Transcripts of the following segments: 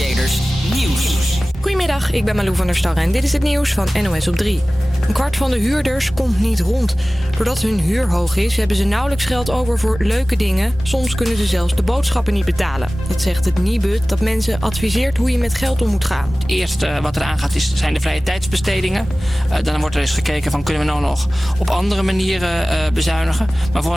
Creators Nieuws. Goedemiddag, ik ben Malou van der Starre en dit is het nieuws van NOS op 3. Een kwart van de huurders komt niet rond. Doordat hun huur hoog is, hebben ze nauwelijks geld over voor leuke dingen. Soms kunnen ze zelfs de boodschappen niet betalen. Dat zegt het Nibud, dat mensen adviseert hoe je met geld om moet gaan. Het eerste wat eraan gaat is, zijn de vrije tijdsbestedingen. Uh, dan wordt er eens gekeken van kunnen we nou nog op andere manieren uh, bezuinigen. Maar voor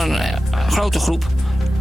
een uh, grote groep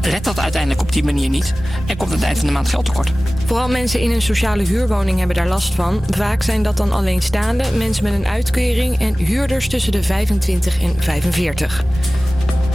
redt dat uiteindelijk op die manier niet. En komt aan het eind van de maand geld tekort. Vooral mensen in een sociale huurwoning hebben daar last van. Vaak zijn dat dan alleenstaande, mensen met een uitkering en huurders tussen de 25 en 45.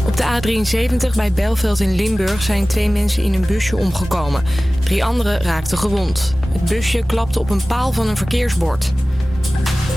Op de A73 bij Belveld in Limburg zijn twee mensen in een busje omgekomen. Drie anderen raakten gewond. Het busje klapte op een paal van een verkeersbord.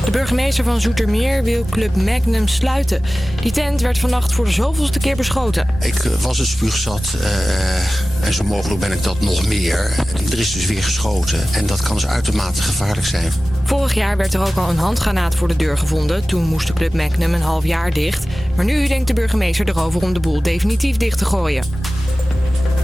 De burgemeester van Zoetermeer wil Club Magnum sluiten. Die tent werd vannacht voor de zoveelste keer beschoten. Ik was een spuugzat uh, en zo mogelijk ben ik dat nog meer. Er is dus weer geschoten en dat kan dus uitermate gevaarlijk zijn. Vorig jaar werd er ook al een handgranaat voor de deur gevonden. Toen moest de Club Magnum een half jaar dicht. Maar nu denkt de burgemeester erover om de boel definitief dicht te gooien.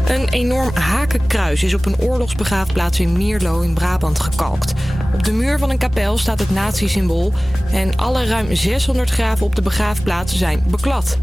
Een enorm hakenkruis is op een oorlogsbegraafplaats in Mierlo in Brabant gekalkt. Op de muur van een kapel staat het nazi-symbool en alle ruim 600 graven op de begraafplaats zijn beklad.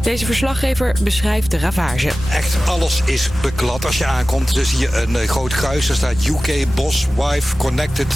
Deze verslaggever beschrijft de ravage. Echt alles is beklad als je aankomt. Dus hier een uh, groot kruis, daar staat UK, Boss, Wife, Connected.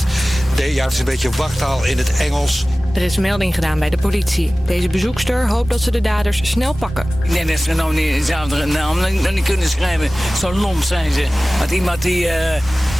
De, ja, het is een beetje wartaal in het Engels. Er is melding gedaan bij de politie. Deze bezoekster hoopt dat ze de daders snel pakken. Nee, dat ze nou niet dezelfde naam dan niet kunnen schrijven. Zo lomp zijn ze. Want iemand die, uh,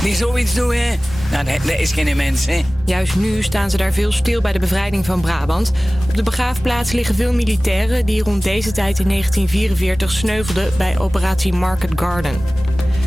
die zoiets doet, hè? Nou, dat, dat is geen mens, hè? Juist nu staan ze daar veel stil bij de bevrijding van Brabant. Op de begraafplaats liggen veel militairen die rond deze tijd in 1944 sneuvelden bij operatie Market Garden.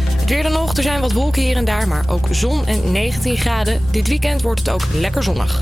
Het weer dan nog, er zijn wat wolken hier en daar, maar ook zon en 19 graden. Dit weekend wordt het ook lekker zonnig.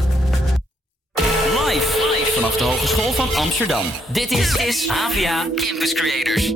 De Hogeschool van Amsterdam. Dit is, is AVA Campus Creators.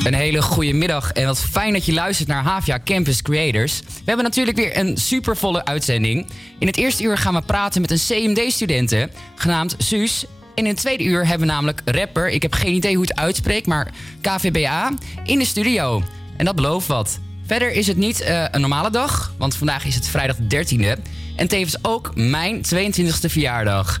Hele goede middag en wat fijn dat je luistert naar Havia Campus Creators. We hebben natuurlijk weer een supervolle uitzending. In het eerste uur gaan we praten met een CMD-studente genaamd Suus. En in het tweede uur hebben we namelijk rapper, ik heb geen idee hoe het uitspreekt, maar KVBA, in de studio. En dat belooft wat. Verder is het niet eh, een normale dag, want vandaag is het vrijdag de 13e. En tevens ook mijn 22e verjaardag.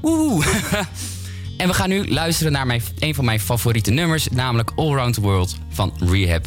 Woehoe. En we gaan nu luisteren naar mijn, een van mijn favoriete nummers, namelijk All Around the World van Rehab.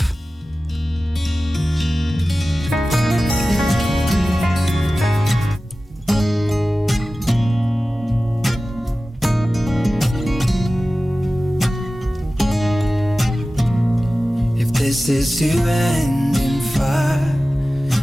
If this is to end in fire,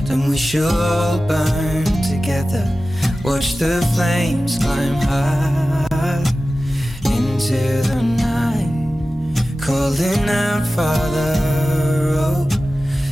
then we should all burn together. Watch the flames climb high into the night, calling out, Father, oh,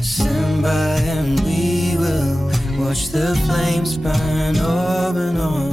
stand by and we will watch the flames burn up and on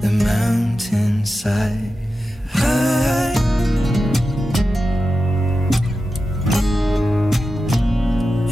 the mountainside.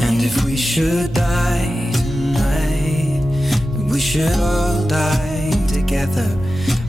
And if we should die tonight, we should all die together.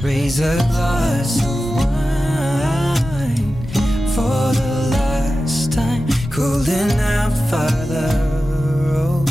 Raise a glass Cooling out, Father. Oh,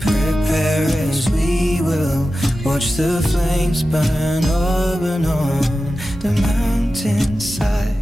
prepare as we will watch the flames burn and on the mountainside.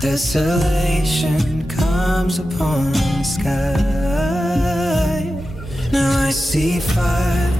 Desolation comes upon the sky. Now I see fire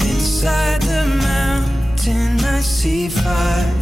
inside the mountain. I see fire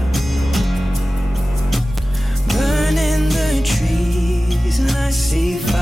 and I see fire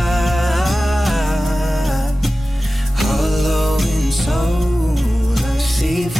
hollow in soul. I see fire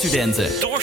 Studenten. Door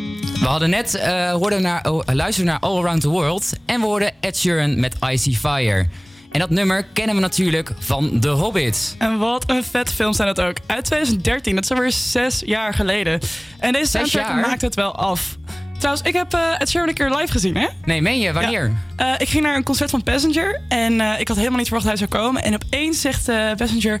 hadden net, eh hoorden naar, oh, luisteren naar All Around the World. En we hoorden Ed Sheeran met Icy Fire. En dat nummer kennen we natuurlijk van The Hobbit. En wat een vet film zijn dat ook. Uit 2013, dat is alweer zes jaar geleden. En deze Zes soundtrack jaar? maakt het wel af. Trouwens, ik heb eh Ed Sheeran een keer live gezien, hè? Nee, meen je? Wanneer? Ja. Eh, ik ging naar een concert van Passenger en ik had helemaal niet verwacht dat hij zou komen. En opeens zegt Passenger,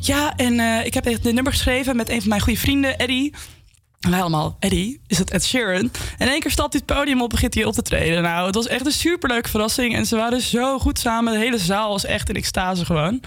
ja, en ik heb de nummer geschreven met een van mijn goede vrienden, Eddie. En wij allemaal, Eddie, is dat Ed Sheeran? En in één keer stapt hij het podium op, begint hij op te treden. Nou, het was echt een superleuke verrassing. En ze waren zo goed samen. De hele zaal was echt in extase gewoon.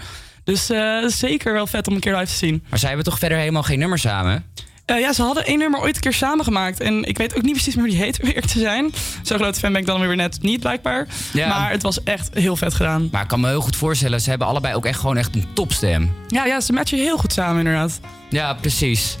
Dus eh, zeker wel vet om een keer live te zien. Maar zij hebben toch verder helemaal geen nummer samen? Eh, ja, ze hadden één nummer ooit een keer samengemaakt. En ik weet ook niet precies meer hoe die heet, om eerlijk te zijn. Zo'n grote fan ben ik dan weer net niet, blijkbaar. Ja. Maar het was echt heel vet gedaan. Maar ik kan me heel goed voorstellen, ze hebben allebei ook echt gewoon echt een topstem. Ja, ja ze matchen heel goed samen, inderdaad. Ja, precies.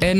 En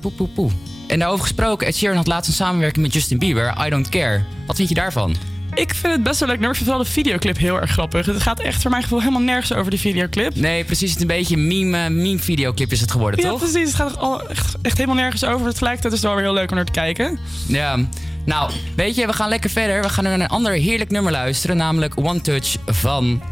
poe, poe, poe. En daarover gesproken, Ed Sheeran had laatst een samenwerking met Justin Bieber, I Don't Care. Wat vind je daarvan? Ik vind het best wel leuk nummer. Vooral de videoclip heel erg grappig. Het gaat echt voor mijn gevoel helemaal nergens over die videoclip. Nee, precies. Het is een beetje een meme, eh, meme videoclip is het geworden, Ja, toch? precies. Het gaat al echt, echt helemaal nergens over. Tegelijkertijd is het wel weer heel leuk om naar te kijken. Ja. Nou, weet je, we gaan lekker verder. We gaan naar een ander heerlijk nummer luisteren, namelijk One Touch van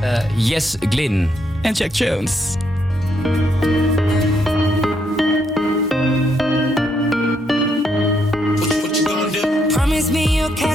eh, Yes Glynn. En Jack Jones.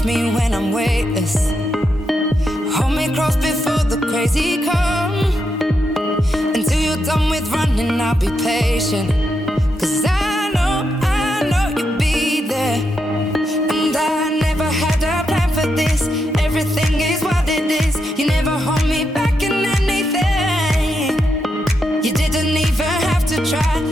Catch me when I'm weightless. Hold me close before the crazy come. Until you're done with running, I'll be patient. Cause I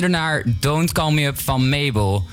luisterde naar Don't Call Me Up van Mabel.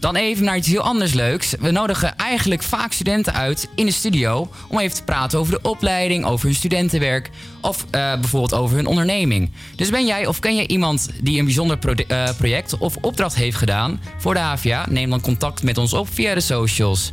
Dan even naar iets heel anders leuks. We nodigen eigenlijk vaak studenten uit in de studio om even te praten over de opleiding, over hun studentenwerk of eh, bijvoorbeeld over hun onderneming. Dus ben jij of ken jij iemand die een bijzonder eh, project of opdracht heeft gedaan voor de HVA? Neem dan contact met ons op via de socials.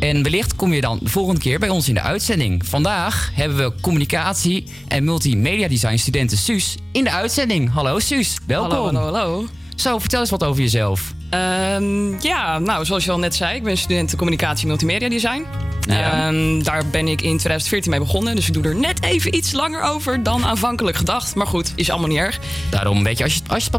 En wellicht kom je dan de volgende keer bij ons in de uitzending. Vandaag hebben we communicatie en multimedia design studenten Suus in de uitzending. Hallo Suus, welkom. Hallo, hallo, hallo. Zo, vertel eens wat over jezelf. Ehm, ja, nou, zoals je al net zei, ik ben student communicatie en multimedia design. Ja. Ehm, daar ben ik in 2014 mee begonnen. Dus ik doe er net even iets langer over dan aanvankelijk gedacht. Maar goed, is allemaal niet erg. Daarom, weet je, als je, als je het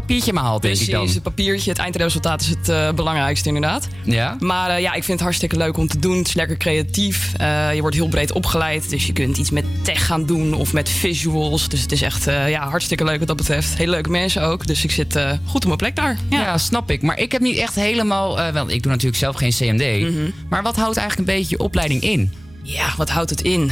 papiertje maar haalt, denk ik dan. Precies, het papiertje, het eindresultaat is het eh, belangrijkste inderdaad. Ja? Maar eh, ja, ik vind het hartstikke leuk om te doen. Het is lekker creatief. Eh, je wordt heel breed opgeleid. Dus je kunt iets met tech gaan doen of met visuals. Dus het is echt ja, hartstikke leuk wat dat betreft. Hele leuke mensen ook. Dus ik zit goed op mijn plek daar. Ja. snap ik. Maar ik heb niet echt helemaal... wel, ik doe natuurlijk zelf geen CMD. Mhm. Maar wat houdt eigenlijk een beetje je opleiding in? Ja, wat houdt het in?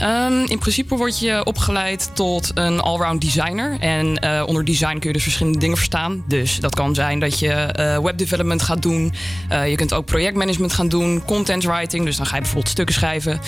Ehm, in principe word je opgeleid tot een allround designer. En eh, onder design kun je dus verschillende dingen verstaan. Dus dat kan zijn dat je eh webdevelopment gaat doen. Eh, je kunt ook projectmanagement gaan doen. Content writing, dus dan ga je bijvoorbeeld stukken schrijven.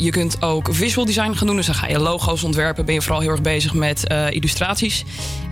Je kunt ook visual design gaan doen. Dus dan ga je logo's ontwerpen. Ben je vooral heel erg bezig met illustraties.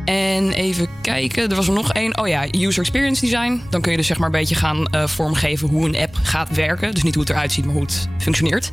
En even kijken, er was er nog één. Oh ja, user experience design. Dan kun je dus zeg maar een beetje gaan eh, vormgeven hoe een app gaat werken. Dus niet hoe het eruit ziet, maar hoe het functioneert.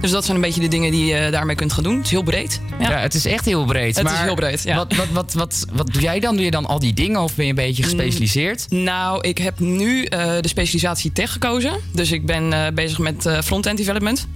Dus dat zijn een beetje de dingen die je daarmee kunt gaan doen. Het is heel breed. Ja, Ja, het is echt heel breed. Het maar is heel breed, ja. Wat, wat, wat, wat, wat doe jij dan? Doe je dan al die dingen of ben je een beetje gespecialiseerd? Nou, ik heb nu eh, de specialisatie tech gekozen. Dus ik ben eh, bezig met eh, front-end development.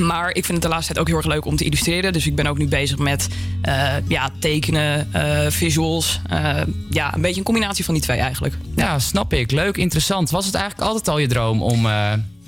Maar ik vind het de laatste tijd ook heel erg leuk om te illustreren. Dus ik ben ook nu bezig met eh, ja, tekenen, eh, visuals. Eh, ja, een beetje een combinatie van die twee eigenlijk. Ja, snap ik. Leuk, interessant. Was het eigenlijk altijd al je droom om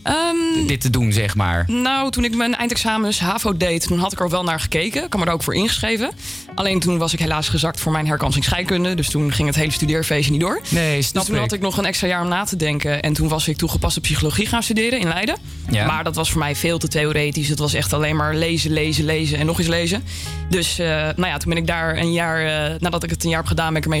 eh, Ehm, dit te doen, zeg maar? Nou, toen ik mijn eindexamens HAVO deed, toen had ik er wel naar gekeken. Ik had me er ook voor ingeschreven. Alleen toen was ik helaas gezakt voor mijn herkansing scheikunde. Dus toen ging het hele studeerfeestje niet door. Nee, snap dus toen ik. had ik nog een extra jaar om na te denken. En toen was ik toegepaste psychologie gaan studeren in Leiden. Ja. Maar dat was voor mij veel te theoretisch. Het was echt alleen maar lezen, lezen, lezen en nog eens lezen. Dus eh, nou ja, toen ben ik daar een jaar, eh, nadat ik het een jaar heb gedaan, ben ik ermee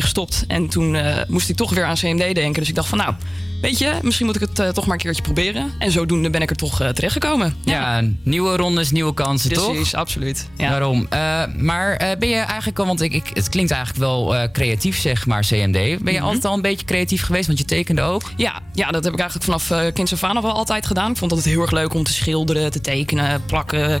gestopt. En toen eh, moest ik toch weer aan CMD denken. Dus ik dacht van nou, weet je, misschien moet ik het eh, toch maar een keertje proberen. En zodoende ben ik er toch eh, terechtgekomen. Ja, nieuwe rondes, nieuwe kansen, toch? Precies, absoluut. Ja. Daarom. Eh, maar ben je eigenlijk al, want ik, ik, het klinkt eigenlijk wel creatief, zeg maar, CMD. Ben je Mhm. altijd al een beetje creatief geweest, want je tekende ook? Ja, ja, dat heb ik eigenlijk vanaf kinds af aan al wel altijd gedaan. Ik vond het heel erg leuk om te schilderen, te tekenen, plakken,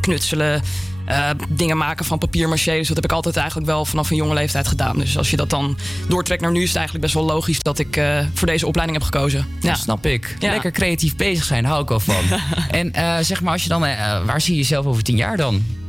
knutselen. Eh, dingen maken van papier-maché. Dus dat heb ik altijd eigenlijk wel vanaf een jonge leeftijd gedaan. Dus als je dat dan doortrekt naar nu... is het eigenlijk best wel logisch dat ik eh, voor deze opleiding heb gekozen. Ja, snap ik. Ja. Lekker creatief bezig zijn, hou ik al van. en eh, zeg maar, als je dan, waar zie je jezelf over tien jaar dan?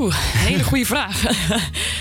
Oeh, hele goede vraag.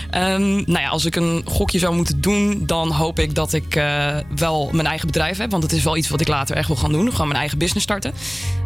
Ehm, nou ja, als ik een gokje zou moeten doen, dan hoop ik dat ik eh, wel mijn eigen bedrijf heb. Want het is wel iets wat ik later echt wil gaan doen. Gewoon mijn eigen business starten.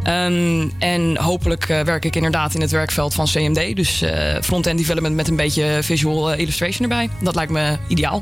Ehm, en hopelijk eh, werk ik inderdaad in het werkveld van CMD. Dus eh, front-end development met een beetje visual illustration erbij. Dat lijkt me ideaal.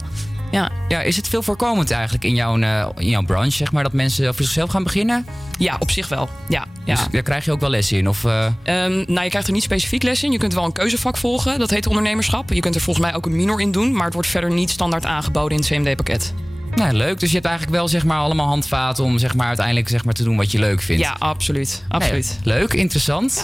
Ja. Ja, is het veel voorkomend eigenlijk in jouw, eh, in jouw branche, zeg maar, dat mensen voor zichzelf gaan beginnen? Ja, op zich wel. Ja, ja. Dus daar krijg je ook wel lessen in? Of, eh, Ehm, nou, je krijgt er niet specifiek les in. Je kunt wel een keuzevak volgen. Dat heet ondernemerschap. Je kunt er volgens mij ook een minor in doen. Maar het wordt verder niet standaard aangeboden in het CMD-pakket. nou, leuk. Dus je hebt eigenlijk wel zeg maar, allemaal handvaten om zeg maar, uiteindelijk zeg maar, te doen wat je leuk vindt. Ja, absoluut. absoluut. Nee, leuk, interessant.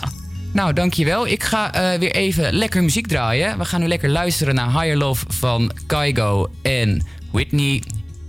Nou, dankjewel. Ik ga eh, weer even lekker muziek draaien. We gaan nu lekker luisteren naar Higher Love van Kygo en Whitney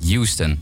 Houston.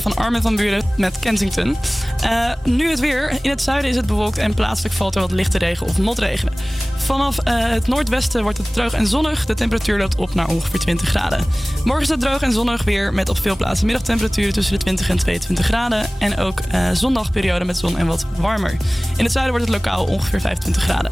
Van Armin van Buren met Kensington. Eh, nu het weer. In het zuiden is het bewolkt en plaatselijk valt er wat lichte regen of motregenen. Vanaf eh, het noordwesten wordt het droog en zonnig. De temperatuur loopt op naar ongeveer 20 graden. Morgen is het droog en zonnig weer met op veel plaatsen middagtemperaturen tussen de 20 en 22 graden. En ook eh zondagperiode met zon en wat warmer. In het zuiden wordt het lokaal ongeveer 25 graden.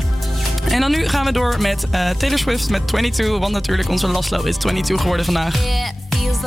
En dan nu gaan we door met Taylor Swift met 22. Want natuurlijk onze Laszlo is 22 geworden vandaag.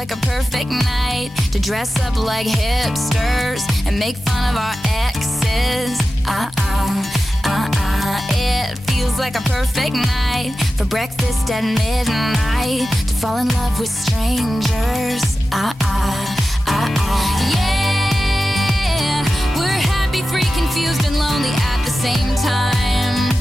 Like a perfect night to dress up like hipsters and make fun of our exes. Uh uh, uh uh. It feels like a perfect night for breakfast at midnight to fall in love with strangers. Uh uh, uh uh. Yeah, we're happy, free, confused, and lonely at the same time.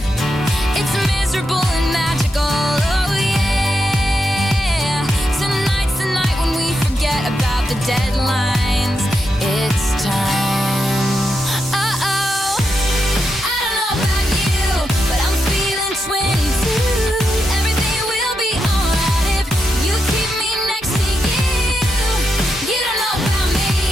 It's miserable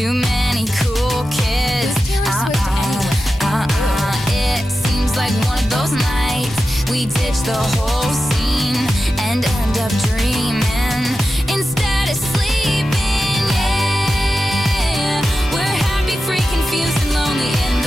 too many cool kids. Uh uh, uh uh. It seems like one of those nights we ditch the whole scene and end up dreaming instead of sleeping. Yeah, we're happy, free, confused, and lonely. And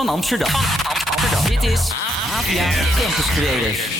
Hogeschool van Amsterdam. Dit is APA Campus Creators.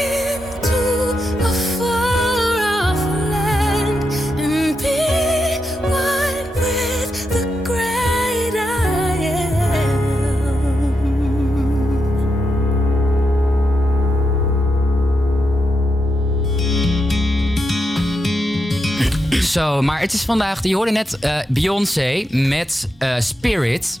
Zo, maar het is vandaag, je hoorde net eh, Beyoncé met eh, Spirit.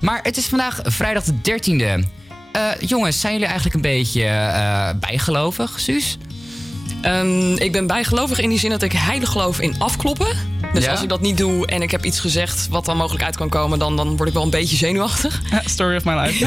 Maar het is vandaag vrijdag de 13e. Eh, jongens, zijn jullie eigenlijk een beetje eh, bijgelovig, Suus? Ehm, ik ben bijgelovig in die zin dat ik heilig geloof in afkloppen. Dus Ja? als ik dat niet doe en ik heb iets gezegd wat dan mogelijk uit kan komen, dan, dan word ik wel een beetje zenuwachtig. story of my life.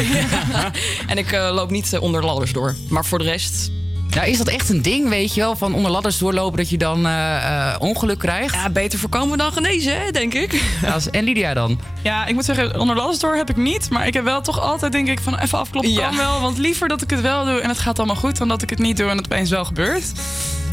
en ik loop niet onder ladders door. Maar voor de rest. Nou, is dat echt een ding, weet je wel? Van onder ladders doorlopen dat je dan eh, eh, ongeluk krijgt? Ja, beter voorkomen dan genezen, hè, denk ik. Ja, als- en Lydia dan? Ja, ik moet zeggen, onder last door heb ik niet. Maar ik heb wel toch altijd, denk ik, van even afkloppen Ja. kan wel. Want liever dat ik het wel doe en het gaat allemaal goed... dan dat ik het niet doe en het opeens wel gebeurt.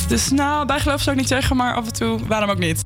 Dus nou, bijgeloof zou ik niet zeggen, maar af en toe, waarom ook niet?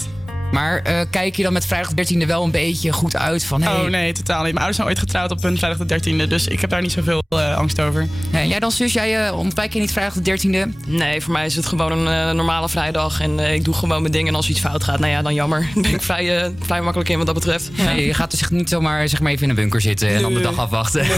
Maar eh, kijk je dan met vrijdag de 13e wel een beetje goed uit van... Hey, Oh nee, totaal niet. Mijn ouders zijn ooit getrouwd op hun vrijdag de 13e. Dus ik heb daar niet zoveel eh, angst over. En jij dan, zus? Jij uh, ontwijk je niet vrijdag de 13e? Nee, voor mij is het gewoon een normale vrijdag. En eh, ik doe gewoon mijn ding. En als iets fout gaat, nou ja, dan jammer. Daar ben ik vrij, vrij makkelijk in wat dat betreft. Nee, je gaat dus niet zomaar zeg maar, even in een bunker zitten en dan de Nee. dag afwachten.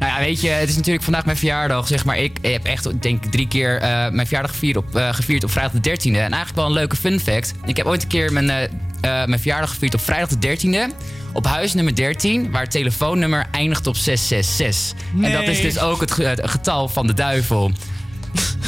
nou ja, weet je, het is natuurlijk vandaag mijn verjaardag. Zeg maar, ik heb echt, denk ik, drie keer eh, mijn verjaardag gevierd op, eh, gevierd op vrijdag de 13e. En eigenlijk wel een leuke fun fact. Ik heb ooit een keer mijn, eh, mijn verjaardag gevierd op vrijdag de 13e. Op huis nummer 13, waar het telefoonnummer eindigt op 666. En dat is dus ook het, ge- het getal van de duivel.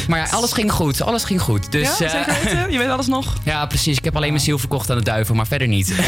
Maar ja, alles ging goed. Alles ging goed. Dus, ja, zeker weten? Je weet alles nog? ja, precies. Ik heb alleen mijn ziel verkocht aan de duivel, maar verder niet.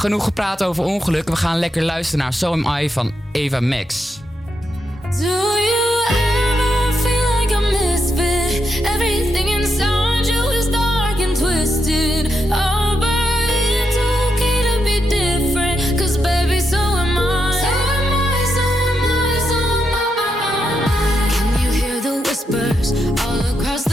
genoeg gepraat over ongelukken. We gaan lekker luisteren naar So Am I van Eva Max.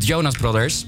De Jonas Brothers.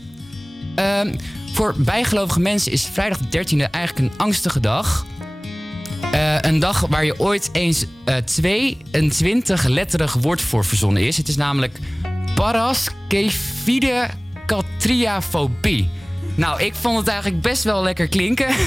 Ehm, voor bijgelovige mensen is vrijdag de 13e eigenlijk een angstige dag. Eh, een dag waar je ooit eens eh 22-letterig woord voor verzonnen is. Het is namelijk paraskefidecatriafobie. Nou, ik vond het eigenlijk best wel lekker klinken.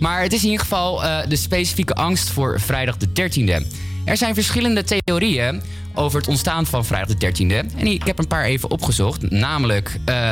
Maar het is in ieder geval eh, de specifieke angst voor vrijdag de 13e. Er zijn verschillende theorieën over het ontstaan van vrijdag de 13e. En ik heb een paar even opgezocht. Namelijk, eh,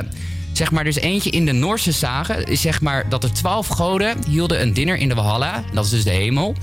zeg maar, dus eentje in de Noorse zagen. Zeg maar dat er twaalf goden hielden een dinner in de Valhalla. Dat is dus de hemel.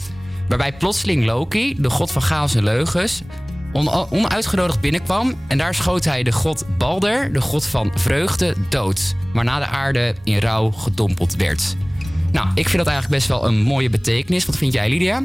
Waarbij plotseling Loki, de god van chaos en leugens, on- onuitgenodigd binnenkwam. En daar schoot hij de god Balder, de god van vreugde, dood. Waarna de aarde in rouw gedompeld werd. Nou, ik vind dat eigenlijk best wel een mooie betekenis. Wat vind jij, Lydia?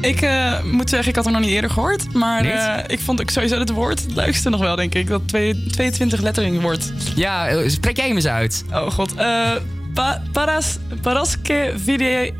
Ik eh, moet zeggen, ik had er nog niet eerder gehoord. Maar eh, ik vond ook sowieso het woord het leukste nog wel, denk ik. Dat twee- 22 lettering wordt. Ja, eh, spreek jij hem eens uit. Oh god. Eh pa, paras, paraske video.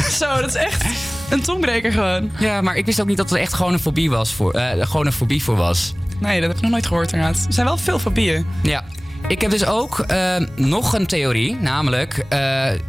Zo, dat is echt een tongbreker gewoon. Ja, maar ik wist ook niet dat het echt gewoon een fobie was voor, gewoon een fobie voor was. Nee, dat heb ik nog nooit gehoord inderdaad. Er zijn wel veel fobieën. Ja. Ik heb dus ook nog een theorie, namelijk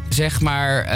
zeg maar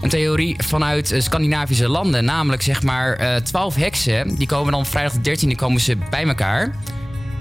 een theorie vanuit eh, Scandinavische landen. Namelijk zeg maar eh, twaalf heksen, die komen dan vrijdag de 13e komen ze bij elkaar.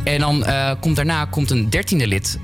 En dan eh, komt daarna komt een dertiende lid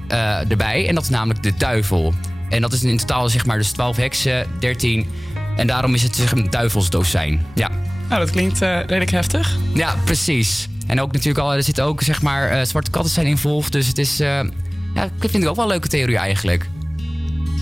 erbij en dat is namelijk de duivel. En dat is in totaal zeg maar dus 12 heksen, 13. En daarom is het zeg, een duivelsdozijn. Ja. Nou, dat klinkt redelijk heftig. Ja, precies. En ook natuurlijk al, er zitten ook zeg maar zwarte katten zijn involved. Dus het is, ja, ik vind het ook wel een leuke theorie eigenlijk.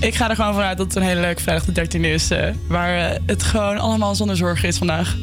Ik ga er gewoon vanuit dat het een hele leuke vrijdag de 13e is. eh, waar eh, het gewoon allemaal zonder zorgen is vandaag.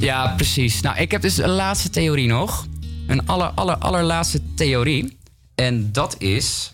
Ja, precies. Nou, ik heb dus een laatste theorie nog. Een aller, aller, allerlaatste theorie. En dat is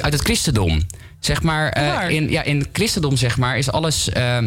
uit het christendom. Zeg maar, eh, in, ja, in het christendom zeg maar, is alles... ehm,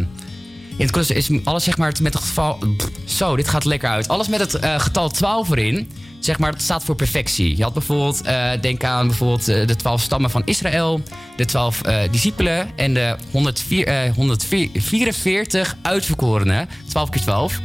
in het christendom is alles zeg maar met het geval... pff, Zo, dit gaat lekker uit. Alles met het getal 12 erin, zeg maar, dat staat voor perfectie. Je had bijvoorbeeld, eh, denk aan bijvoorbeeld eh, de 12 stammen van Israël, de 12 eh, discipelen en de 104, eh, 144 uitverkorenen. 12 keer 12.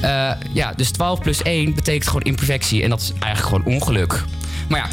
Eh, ja, dus 12 plus 1 betekent gewoon imperfectie. En dat is eigenlijk gewoon ongeluk. Maar ja,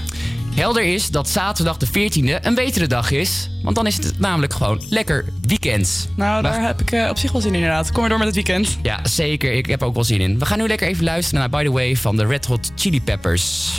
helder is dat zaterdag de 14e een betere dag is. Want dan is het namelijk gewoon lekker weekend. Nou, We- daar heb ik eh, op zich wel zin in inderdaad. Kom maar door met het weekend. Ja, zeker. Ik heb ook wel zin in. We gaan nu lekker even luisteren naar By The Way van de Red Hot Chili Peppers.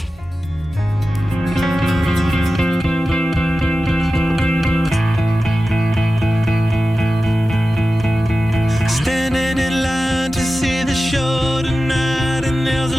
Standing in line to see the show tonight, and there's a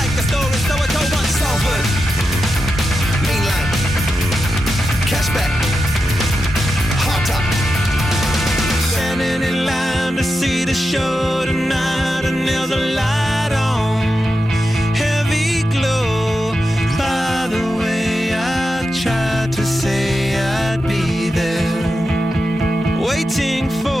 the show tonight, and there's a light on, heavy glow. By the way, I tried to say I'd be there, waiting for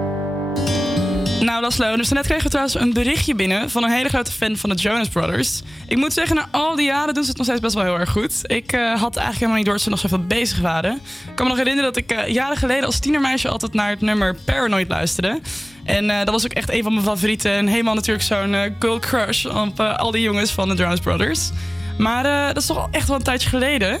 Leuk. Dus net kregen we trouwens een berichtje binnen van een hele grote fan van de Jonas Brothers. Ik moet zeggen, na al die jaren doen ze het nog steeds best wel heel erg goed. Ik eh, had eigenlijk helemaal niet door dat ze nog zoveel bezig waren. Ik kan me nog herinneren dat ik eh, jaren geleden als tienermeisje altijd naar het nummer Paranoid luisterde. En eh, dat was ook echt een van mijn favorieten. En helemaal natuurlijk zo'n girl crush op al die jongens van de Jonas Brothers. Maar dat is toch al echt wel een tijdje geleden.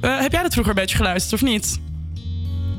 Heb jij dat vroeger een beetje geluisterd of niet?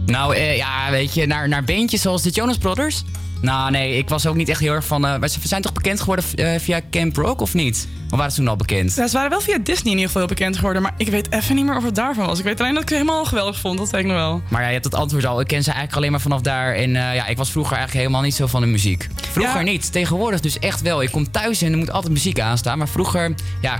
Nou, ja, weet je, naar, naar beentjes zoals de Jonas Brothers? Nou, nee, ik was ook niet echt heel erg van... maar ze zijn toch bekend geworden eh, via Camp Rock, of niet? Of waren ze toen al bekend? Ja, ze waren wel via Disney in ieder geval heel bekend geworden. Maar ik weet even niet meer of het daarvan was. Ik weet alleen dat ik het helemaal geweldig vond. Dat weet ik nog wel. Maar ja, je hebt het antwoord al. Ik ken ze eigenlijk alleen maar vanaf daar. En eh, ja, ik was vroeger eigenlijk helemaal niet zo van de muziek. Vroeger Ja. niet. Tegenwoordig dus echt wel. Ik kom thuis en er moet altijd muziek aanstaan. Maar vroeger, ja,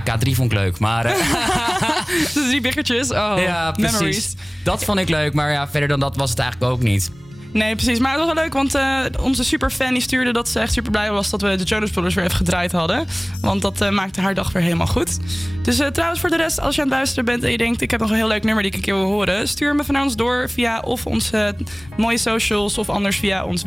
K3 vond ik leuk. Maar De drie biggertjes. Oh, ja, precies. memories. Dat vond ik leuk. Maar ja, verder dan dat was het eigenlijk ook niet. Nee, precies. Maar het was wel leuk, want eh, onze superfan die stuurde dat ze echt super blij was dat we de Jonas Brothers weer even gedraaid hadden. Want dat eh, maakte haar dag weer helemaal goed. Dus eh, trouwens, voor de rest, als je aan het luisteren bent en je denkt: ik heb nog een heel leuk nummer die ik een keer wil horen, stuur me van ons door via of onze mooie socials of anders via onze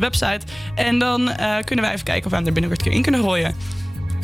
website. En dan kunnen wij even kijken of we hem er binnenkort een keer in kunnen gooien.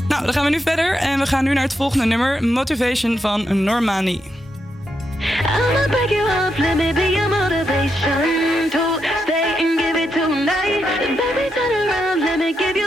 Nou, dan gaan we nu verder en we gaan nu naar het volgende nummer: Motivation van Normani. I'ma break you off, let me be your motivation to stay and give it tonight. Baby, turn around, let me give you.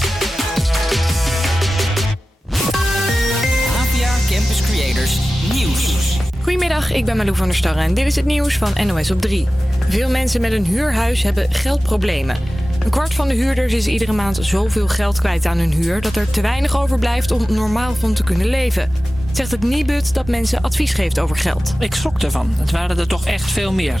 En dit is het nieuws van NOS op 3. Veel mensen met een huurhuis hebben geldproblemen. Een kwart van de huurders is iedere maand zoveel geld kwijt aan hun huur... dat er te weinig overblijft om normaal van te kunnen leven. Zegt het Nibud dat mensen advies geeft over geld. Ik schrok ervan. Het waren er toch echt veel meer.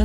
800.000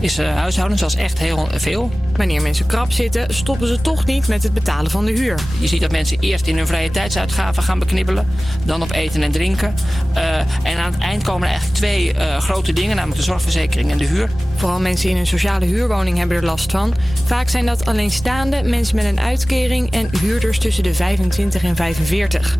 is eh, huishoudens, is echt heel veel. Wanneer mensen krap zitten, stoppen ze toch niet met het betalen van de huur. Je ziet dat mensen eerst in hun vrije tijdsuitgaven gaan beknibbelen. Dan op eten en drinken. Eh, en aan het eind komen er eigenlijk twee eh, grote dingen, namelijk de zorgverzekering en de huur. Vooral mensen in een sociale huurwoning hebben er last van. Vaak zijn dat alleenstaande, mensen met een uitkering en huurders tussen de 25 en 45.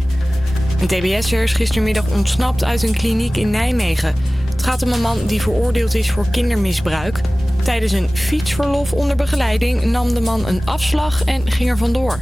Een TBS'er is gistermiddag ontsnapt uit een kliniek in Nijmegen. Het gaat om een man die veroordeeld is voor kindermisbruik. Tijdens een fietsverlof onder begeleiding nam de man een afslag en ging er vandoor.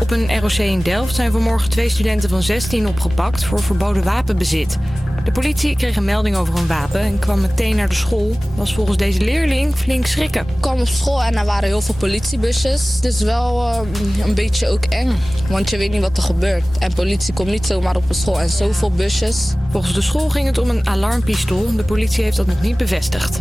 Op een ROC in Delft zijn vanmorgen twee studenten van 16 opgepakt voor verboden wapenbezit. De politie kreeg een melding over een wapen en kwam meteen naar de school. Was volgens deze leerling flink schrikken. Ik kwam op school en er waren heel veel politiebusjes. Het is wel eh, een beetje ook eng, want je weet niet wat er gebeurt. En politie komt niet zomaar op een school en zoveel busjes. Volgens de school ging het om een alarmpistool. De politie heeft dat nog niet bevestigd.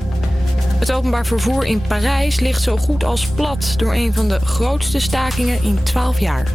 Het openbaar vervoer in Parijs ligt zo goed als plat door een van de grootste stakingen in 12 jaar.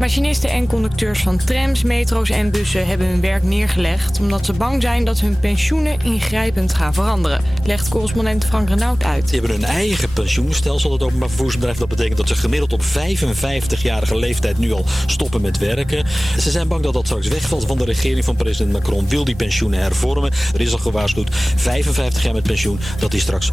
Machinisten en conducteurs van trams, metro's en bussen hebben hun werk neergelegd omdat ze bang zijn dat hun pensioenen ingrijpend gaan veranderen, legt correspondent Frank Renaud uit. Die hebben hun eigen pensioenstelsel, het openbaar vervoersbedrijf. Dat betekent dat ze gemiddeld op 55-jarige leeftijd nu al stoppen met werken. Ze zijn bang dat dat straks wegvalt, want de regering van president Macron wil die pensioenen hervormen. Er is al gewaarschuwd, 55 jaar met pensioen, dat is straks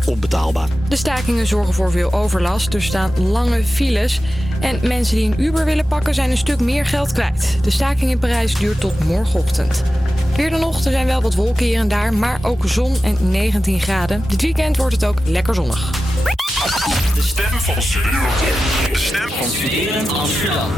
onbetaalbaar. De stakingen zorgen voor veel overlast. Er staan lange files. En mensen die een Uber willen pakken zijn een stuk meer geld kwijt. De staking in Parijs duurt tot morgenochtend. Weer dan nog, er zijn wel wat wolken hier en daar, maar ook zon en 19 graden. Dit weekend wordt het ook lekker zonnig. De stem van Studerend. De stem van Studerend Amsterdam.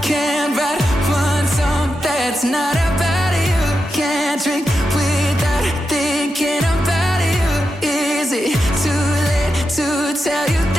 Can't write one song that's not about you. Can't drink without thinking about you. Is it too late to tell you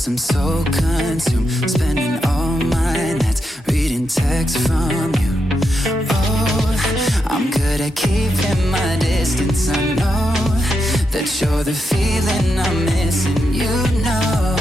cause I'm so consumed, spending all my nights reading texts from you. Oh, I'm good at keeping my distance. I know that you're the feeling I'm missing. You know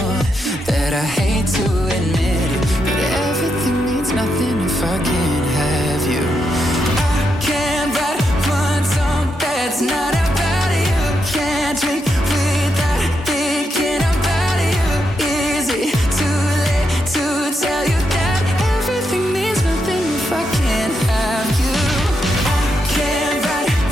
that I hate to admit it, but everything means nothing if I can't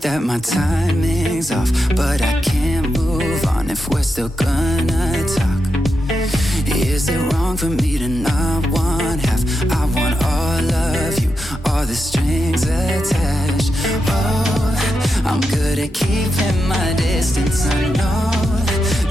that my timing's off, but I can't move on if we're still gonna talk. Is it wrong for me to not want half? I want all of you, all the strings attached. Oh, I'm good at keeping my distance. I know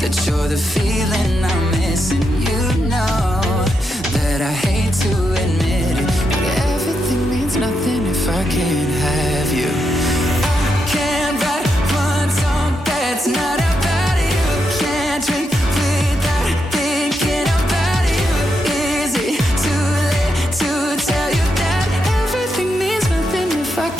that you're the feeling I'm missing.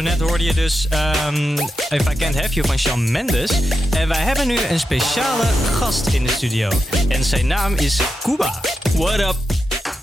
Zo net hoorde je dus ehm If I Can't Have You van Shawn Mendes. En wij hebben nu een speciale gast in de studio. En zijn naam is Kuba. What up?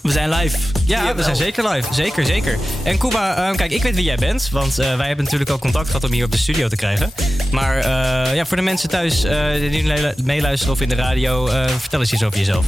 We zijn live. Ja, we zijn zeker live. Zeker, zeker. En Kuba, ehm, kijk, ik weet wie jij bent. Want eh, wij hebben natuurlijk al contact gehad om hier op de studio te krijgen. Maar eh, ja, voor de mensen thuis eh, die nu meeluisteren of in de radio, vertel eens iets over jezelf.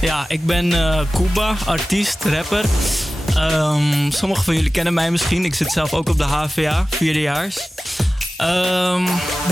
Ja, ik ben Kuba, artiest, rapper. Ehm, sommigen van jullie kennen mij misschien. Ik zit zelf ook op de HVA, vierdejaars. Ehm,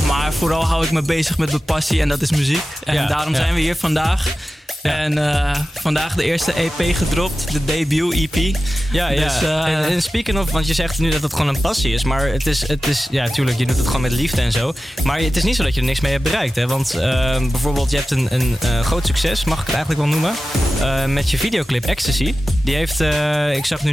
maar vooral hou ik me bezig met mijn passie en dat is muziek. En Ja, daarom ja. zijn we hier vandaag. En eh, vandaag de eerste EP gedropt, de debut EP. Ja, ja. Dus, eh, en, en speaking of, want je zegt nu dat het gewoon een passie is. Maar het is, het is ja, tuurlijk, je doet het gewoon met liefde en zo. Maar het is niet zo dat je er niks mee hebt bereikt. Hè? Want ehm, bijvoorbeeld, je hebt een, een eh, groot succes, mag ik het eigenlijk wel noemen. eh, met je videoclip Ecstasy. Die heeft, eh, ik zag nu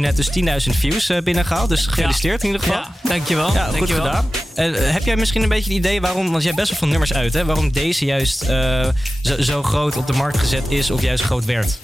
net dus 10.000 views eh, binnengehaald. Dus gefeliciteerd in ieder geval. Ja, dankjewel. Ja, goed dankjewel. gedaan. Eh, heb jij misschien een beetje een idee waarom, want jij hebt best wel veel nummers uit, hè? Waarom deze juist eh, zo, zo groot op de markt gezet is of juist groot werd?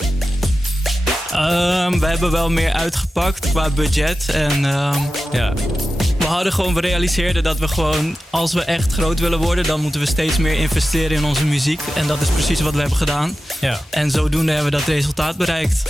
Ehm, we hebben wel meer uitgepakt qua budget. En ehm, ja. we hadden gewoon, we realiseerden dat we gewoon, als we echt groot willen worden, dan moeten we steeds meer investeren in onze muziek. En dat is precies wat we hebben gedaan. Ja. En zodoende hebben we dat resultaat bereikt.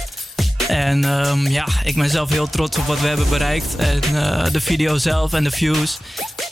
En ehm, ja, ik ben zelf heel trots op wat we hebben bereikt. En eh, de video zelf en de views.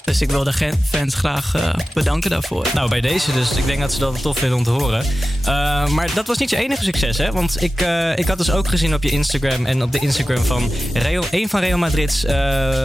Dus ik wil de fans graag eh, bedanken daarvoor. Nou, bij deze dus. Ik denk dat ze dat tof vinden om te horen. Uh, maar dat was niet je enige succes, hè? Want ik, uh, ik had dus ook gezien op je Instagram en op de Instagram van Real, een van Real Madrid's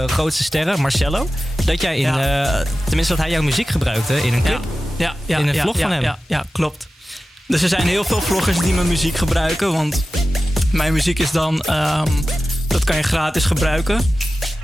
grootste sterren, Marcelo. Dat jij in, ja. tenminste dat hij jouw muziek gebruikte in een clip. Ja, ja, in een ja, vlog ja, van hem. Ja, ja, klopt. Dus er zijn heel veel vloggers die mijn muziek gebruiken. Want mijn muziek is dan, um, dat kan je gratis gebruiken.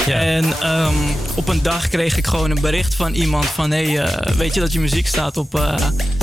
Ja. En um, op een dag kreeg ik gewoon een bericht van iemand van... hé, hey, uh, weet je dat je muziek staat op uh,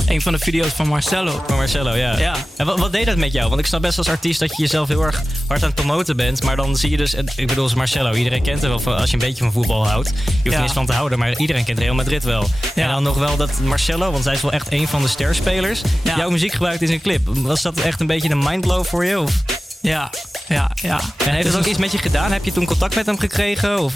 een van de video's van Marcello? Van Marcello, ja. ja. En wat, wat, deed dat met jou? Want ik snap best als artiest dat je jezelf heel erg hard aan het promoten bent. Maar dan zie je dus, ik bedoel, als Marcello. Iedereen kent hem wel van, als je een beetje van voetbal houdt. Je hoeft ja. er niks van te houden, maar iedereen kent Real Madrid wel. Ja. En dan nog wel dat Marcello, want hij is wel echt een van de sterspelers... Jouw muziek gebruikt in zijn clip. Was dat echt een beetje een mindblow voor je? Of? Ja, ja, ja. En heeft het ook iets met je gedaan? Heb je toen contact met hem gekregen? Of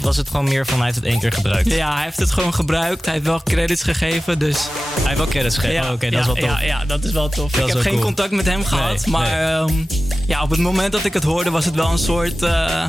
was het gewoon meer van hij heeft het één keer gebruikt? Ja, hij heeft het gewoon gebruikt. Hij heeft wel credits gegeven, dus... Hij heeft wel credits gegeven? Ja, oh, oké, okay, ja, dat is wel tof. Ja, ja, dat is wel tof. Dat ik heb geen cool. contact met hem gehad, nee, maar nee. Um, ja, op het moment dat ik het hoorde was het wel een soort... Uh,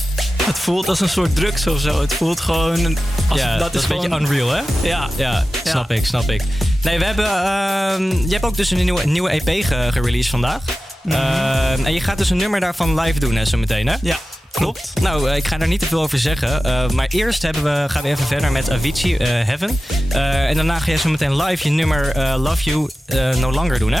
het voelt als een soort drugs of zo. Het voelt gewoon... Als ja, dat, is, gewoon... een beetje unreal, hè? Ja. Ja, snap ik, snap ik. Nee, we hebben... Uh, je hebt ook dus een nieuwe, nieuwe EP gereleased vandaag. Mm -hmm. uh, en je gaat dus een nummer daarvan live doen, hè, zo meteen, hè? Ja. Klopt. Nou, ik ga daar niet te veel over zeggen. Uh, maar eerst hebben we, gaan we even verder met Avicii, uh, Heaven. Uh, en daarna ga je zo meteen live je nummer Love You No Longer doen, hè?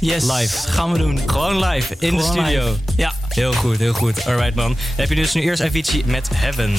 Yes. Live. Gaan we doen. Gewoon live, in Gewoon de studio. Live. Ja. Heel goed, heel goed. Alright, man. Dan heb je dus nu eerst Avicii met Heaven.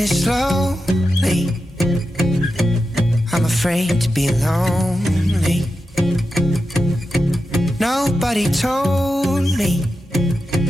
It slowly. I'm afraid to be lonely. Nobody told me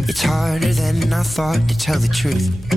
it's harder than I thought to tell the truth.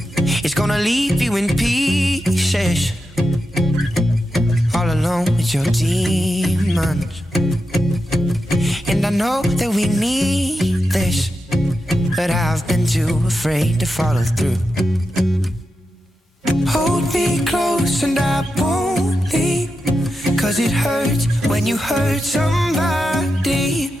Cause it hurts when you hurt somebody.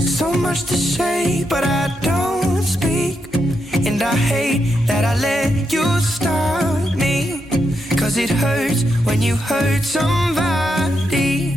So much to say, but I don't speak. And I hate that I let you stop me. Cause it hurts when you hurt somebody.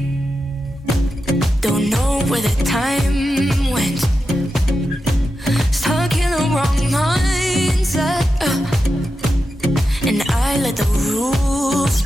Don't know where the time went. Stuck in the wrong mindset. uh. And I let the rules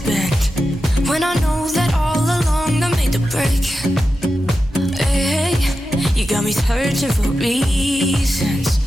me searching for reasons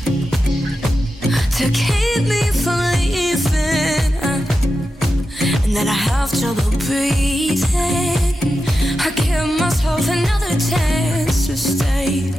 to keep me from leaving. And that I have trouble breathing. I give myself another chance to stay.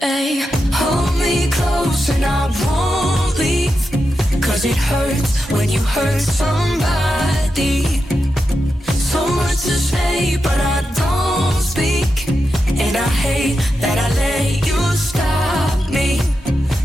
Hey, hold me close and I won't leave. Cause it hurts when you hurt somebody. So much to say, but I don't. And I hate that I let you stop me.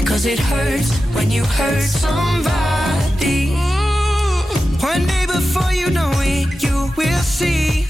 Cause it hurts when you hurt somebody. Mm. One day before you know it, you will see.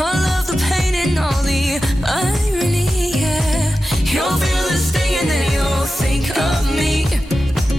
All of the pain and all the irony, yeah. You'll feel the sting and then you'll think of me.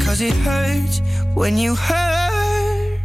Cause it hurts when you hurt.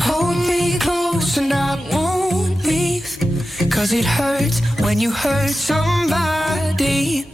Hold me close and I won't leave. Cause it hurts when you hurt somebody.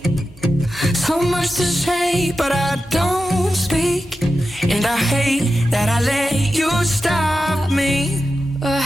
So much to say, but I don't speak. And I hate that I let you stop me. Uh,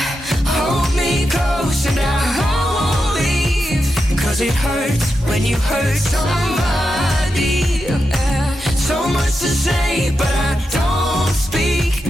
hold me close and I won't leave. Cause it hurts when you hurt somebody. Uh, so much to say, but I don't speak.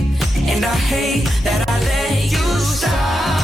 And I hate that I let you stop.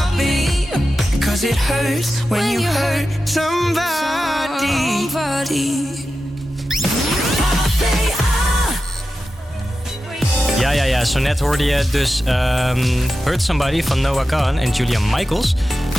Cause it hurts when, you hurt somebody. Ja, ja, ja. Zo net hoorde je dus ehm, Hurt Somebody van Noah Khan en Julia Michaels.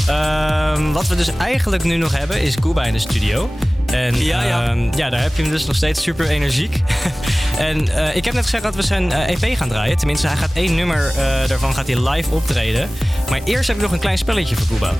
Ehm, wat we dus eigenlijk nu nog hebben is Kuba in de studio. En Ja, ja. ehm, ja, daar heb je hem dus nog steeds super energiek. en eh, ik heb net gezegd dat we zijn eh, EP gaan draaien. Tenminste, hij gaat één nummer eh, daarvan gaat hij live optreden. Maar eerst heb ik nog een klein spelletje voor Kuba.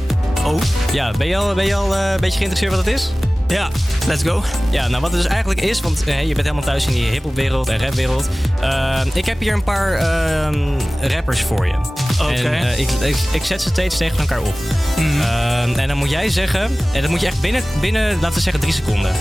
Oh? Ja, ben je al, ben je al een beetje geïnteresseerd wat het is? Ja, let's go. Ja, nou wat het dus eigenlijk is, want je bent helemaal thuis in die hiphopwereld en rapwereld. Uh, ik heb hier een paar ehm, rappers voor je. Oké. Eh, ik, ik, ik zet ze steeds tegen elkaar op. Ehm, en dan moet jij zeggen, en dat moet je echt binnen, binnen laten we zeggen, drie seconden.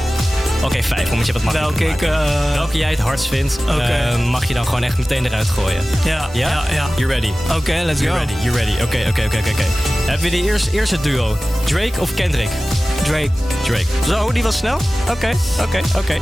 Oké, vijf, omdat je wat makkelijker Welke ik, maken. eh, Welke jij het hardst vindt, eh, mag je dan gewoon echt meteen eruit gooien. Ja, Ja? ja, ja. You ready? Oké, let's You go. ready, you ready. Oké, oké, oké, oké. Hebben we de eerste, eerste duo. Drake of Kendrick? Drake. Drake. Zo, die was snel? Oké, oké, oké.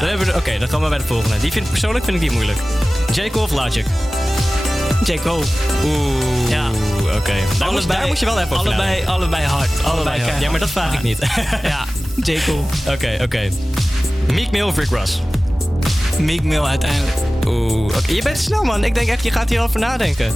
Dan hebben we de- Oké, dan gaan we bij de volgende. Die vind, persoonlijk vind ik die moeilijk. J. Cole of Logic? J. Cole. Oeh, Ja. Oké. Daar, moet- daar moet je wel even over allebei, allebei hard. Allebei hard. Ja, maar dat vraag ik niet. ja, J. Cole. Oké, oké. Meek Mill of Rick Ross? Meek Mill uiteindelijk. Oeh. Je bent snel, man. Ik denk echt, je gaat hier over nadenken.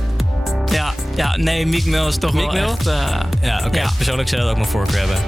Ja, ja, nee, Meek Mill is toch Meek wel Mill? echt... eh, Ja, oké. Ja. Persoonlijk zou dat ook mijn voorkeur hebben.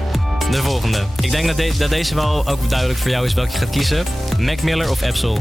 De volgende. Ik denk dat, de- dat deze wel ook duidelijk voor jou is welke je gaat kiezen. Mac Miller of Absol?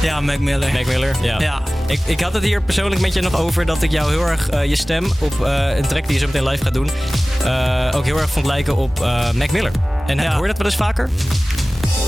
Ja, Mac Miller. Mac Miller, ja. Ja. Ik, ik had het hier persoonlijk met je nog over dat ik jou heel erg eh, je stem op eh, een track die je zo meteen live gaat doen, eh, ook heel erg vond lijken op Mac Miller. En Ja. hoor je dat wel eens vaker?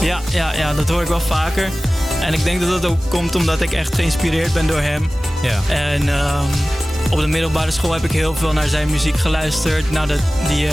Ja, ja, ja, dat hoor ik wel vaker. En ik denk dat dat ook komt omdat ik echt geïnspireerd ben door hem. Ja. En ehm, op de middelbare school heb ik heel veel naar zijn muziek geluisterd. Naar de, die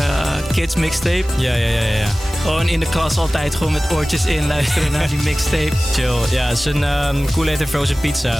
Kids mixtape. Ja, ja, ja, ja. Gewoon in de klas altijd gewoon met oortjes in luisteren naar die mixtape. Chill. Ja, zijn um, Kool-Aid en Frozen Pizza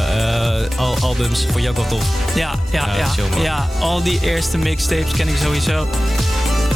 eh, al albums ook wel tof. Ja, ja, Ja, ja. chill, ja, al die eerste mixtapes ken ik sowieso.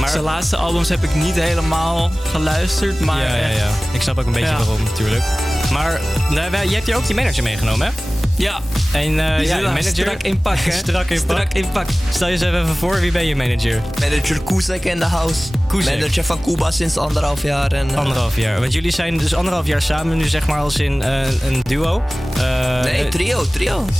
Maar- Zijn laatste albums heb ik niet helemaal geluisterd, maar ja, ja, ja. Ik snap ook een beetje Ja. waarom, natuurlijk. Maar nou, wij- je hebt hier ook je manager meegenomen, hè? Ja. En eh, ja, daar manager... strak in pak, hè? strak in pak. Strak in pak. Stel jezelf even voor, wie ben je manager? Manager Koezek in de house. Koezek. Manager van Cuba sinds anderhalf jaar. En, eh, Anderhalf jaar. Want jullie zijn dus anderhalf jaar samen nu zeg maar als in eh, een duo. Eh, Nee, trio, trio.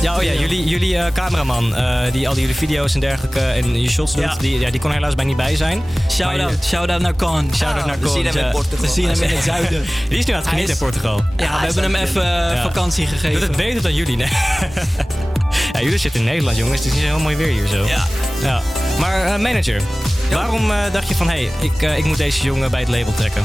Ja, oh ja, Trio. jullie, jullie eh, cameraman eh, die al jullie video's en dergelijke en je shots doet, Ja. die, ja, die kon helaas bij niet bij zijn. Shout-out, shout-out naar Con. Shout-out Ah, naar we Con, zien hem in. Portugal. We zien hem in het zuiden. Die is nu aan het genieten in Portugal. Ja, we hebben hem even Ja. vakantie gegeven. het beter dan jullie, nee. ja, jullie zitten in Nederland, jongens. Het is heel mooi weer hier zo. Ja. ja. Maar eh, manager, waarom eh, dacht je van... hé, hey, ik, eh, ik moet deze jongen bij het label trekken?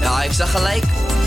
Ja, ik zag gelijk.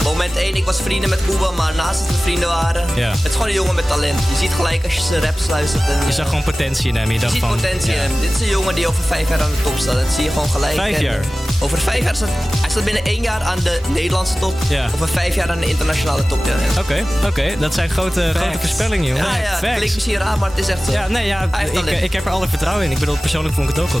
Moment 1, ik was vrienden met Cuba, maar naast dat we vrienden waren, Ja. het is gewoon een jongen met talent. Je ziet gelijk als je zijn raps luistert. En, Je zag gewoon potentie in hem. Je ziet van, potentie in hem. Dit is een jongen die over vijf jaar aan de top staat. Dat zie je gewoon gelijk. Vijf En, jaar? Over vijf jaar staat hij staat binnen één jaar aan de Nederlandse top. Ja. Over vijf jaar aan de internationale top. Ja, ja. Oké, oké. Dat zijn grote, grote voorspellingen, jongen. Ja, ja, het Facts. klinkt misschien raar, maar het is echt zo. Ja, nee, ja, ik, ik heb er alle vertrouwen in. Ik bedoel, persoonlijk vond ik het ook wel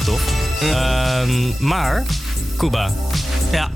tof. Mhm. Ehm, maar, Cuba. Ja.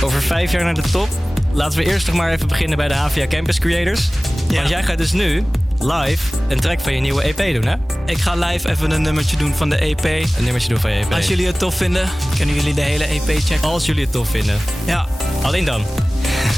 Over vijf jaar naar de top. Laten we eerst nog maar even beginnen bij de HVA Campus Creators. Want jij gaat dus nu live een track van je nieuwe EP doen, hè? Ik ga live even een nummertje doen van de EP. Een nummertje doen van je EP. Als jullie het tof vinden, kunnen jullie de hele EP checken. Als jullie het tof vinden. Ja. Alleen dan.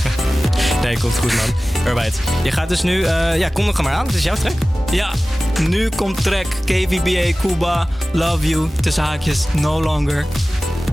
nee, komt goed, man. Arbeid. Je gaat dus nu... eh ja, kom nog maar aan. Het is jouw track. Ja, nu komt track KVBA Cuba, Love You, tussen haakjes, No Longer.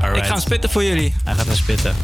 Alright. Ik ga hem spitten voor jullie. Hij gaat hem spitten.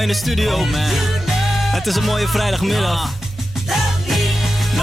In de studio. Oh man. Het is een mooie vrijdagmiddag.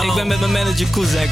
Ik ben met mijn manager Kuzek.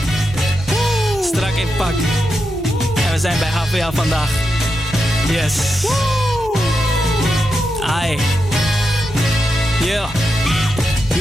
Strak in pak. En we zijn bij HVA vandaag. Yes. Ai. Yeah.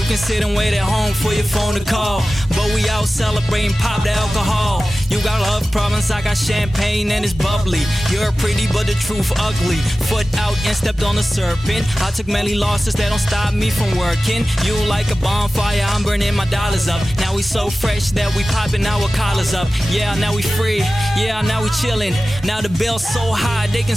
You can can sit and wait at home for your phone to call. But we out celebrating, pop the alcohol. You got love problems, I got champagne and it's bubbly. You're pretty, but the truth ugly. Foot out and stepped on a serpent. I took many losses that don't stop me from working. You like a bonfire, I'm burning my dollars up. Now we so fresh that we popping our collars up. Yeah, now we free. Yeah, now we chilling. Now the bill's so high they can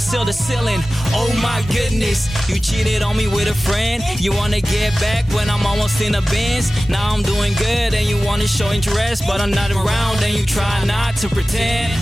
seal the ceiling. Oh my goodness, you cheated on me with a friend. You wanna get back when I'm almost in the Benz. Now I'm doing good and you wanna show interest, but I'm not around and you try not to pretend.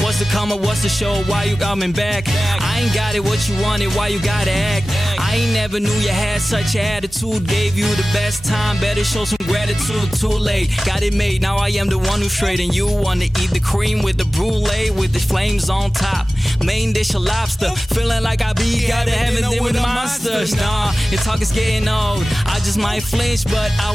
What's the come up? What's the show? Why you coming back? I ain't got it what you wanted, why you gotta act? I ain't never knew you had such an attitude. Gave you the best time, better show some gratitude. Too late, got it made. Now I am the one who's straight, and you wanna eat the cream with the brulee with the flames on top. Main dish of lobster, feeling like I be gotta have it with monsters. Nah, your talk is getting old. I just might flinch, but I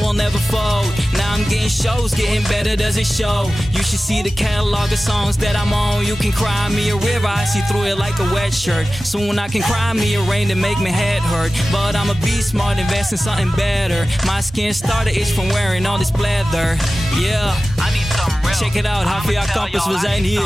will never fold. Now I'm getting shows, getting better, does it show? You should see the catalog of songs that I'm on. You can cry me a river, I see through it like a wet shirt. Soon I can cry me a rain to make my head hurt. But I'm a be smart, invest in something better. My skin started itch from wearing all this leather. Yeah, I need something real. Check it out, Hafia Campus, we zijn hier.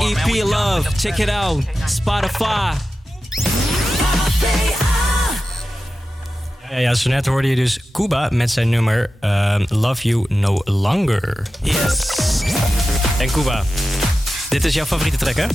EP Love, check it out. Spotify. Ja, ja, zo net hoorde je dus Cuba met zijn nummer ehm, Love You No Longer. Yes. En Cuba, dit is jouw favoriete track, hè?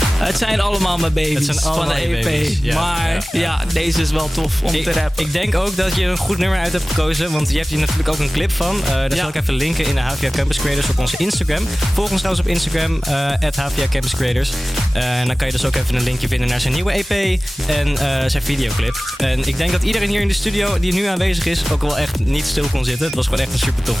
Het zijn allemaal mijn baby's Het zijn allemaal van de EP. baby's, ja, maar ja, ja, ja. deze is wel tof om ik, te rappen. Ik denk ook dat je een goed nummer uit hebt gekozen, want je hebt hier natuurlijk ook een clip van. Eh daar zal ik even linken in de HVA Campus Creators op onze Instagram. Volg ons trouwens op Instagram, eh HVA Campus Creators. Eh, en dan kan je dus ook even een linkje vinden naar zijn nieuwe EP en zijn videoclip. En ik denk dat iedereen hier in de studio die nu aanwezig is ook wel echt niet stil kon zitten. Het was gewoon echt een super tof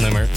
nummer.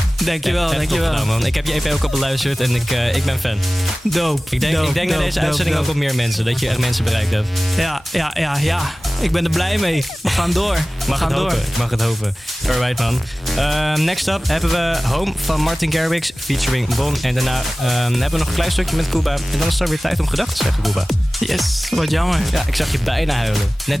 Dankjewel, dankjewel. gedaan, man. Ik heb je EP ook al beluisterd en ik, ik ben fan. Dope. Ik denk, dope, ik denk na dope, deze uitzending ook op meer mensen, dat je echt mensen bereikt hebt. Ja, ja, ja, ja. Ik ben er blij mee. We gaan door. We Mag gaan het door. hopen, ik mag het hopen. Alright man. Ehm, next up hebben we Home van Martin Garrix featuring Bon. En daarna ehm, hebben we nog een klein stukje met Cuba. En dan is het dan weer tijd om gedachten te zeggen, Cuba. Yes, wat jammer. Ja, ik zag je bijna huilen. Net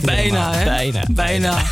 Bijna, hè? Bijna. Bijna.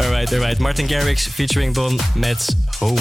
alright, alright. Martin Garrix featuring Bon met Home.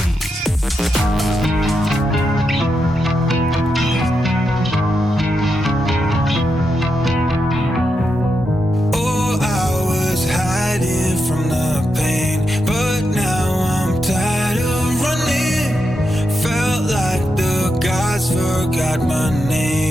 My name.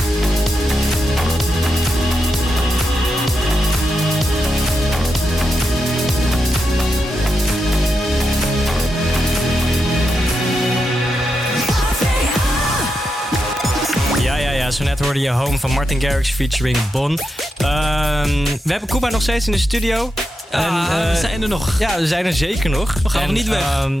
Hoorde je Home van Martin Garrix featuring Bon. Ehm, we hebben Kuba nog steeds in de studio. Ja, eh, we zijn er nog. Ja, we zijn er zeker nog. We gaan nog niet weg. ehm,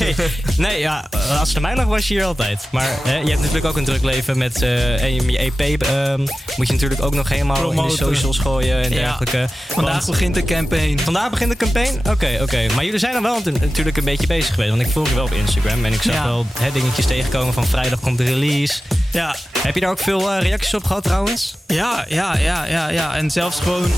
nee, nee, ja, als het mij lag was je hier altijd. Maar hè, je hebt natuurlijk ook een druk leven met eh, en je EP. ehm, moet je natuurlijk ook nog helemaal in de socials gooien en Ja. dergelijke. Vandaag Want- begint de campaign. Vandaag begint de campaign? Oké, oké. Maar jullie zijn dan wel natu- natuurlijk een beetje bezig geweest. Want ik volg je wel op Instagram. En ik zag Ja. wel hè, dingetjes tegenkomen van vrijdag komt de release. Ja. Heb je daar ook veel eh, reacties op gehad trouwens? Ja, ja, ja, ja, ja. En zelfs gewoon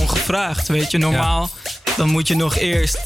ongevraagd, weet je. Normaal, dan moet je nog eerst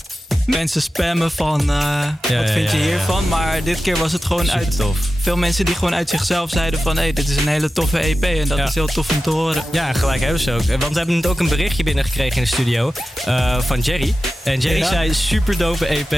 mensen spammen van... eh, wat ja, vind je hiervan? Maar dit keer was het gewoon Super uit... tof. Veel mensen die gewoon uit zichzelf zeiden van... hé, hey, dit is een hele toffe EP en dat is heel tof om te horen. Ja, gelijk hebben ze ook. Want we hebben net ook een berichtje binnengekregen in de studio eh, van Jerry. En Jerry zei super dope EP.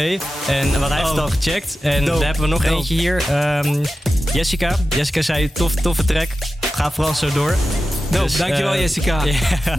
En wat hij heeft Oh. het al gecheckt. En Dope, daar hebben we nog dope. eentje hier. Ehm, Jessica. Jessica zei tof, toffe track. Ga vooral zo door. Dope, dankjewel, eh, Jessica.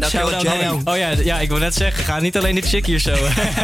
Shout-out naar jou. Oh ja, ja, ik wil net zeggen, ga niet alleen de chick hier zo.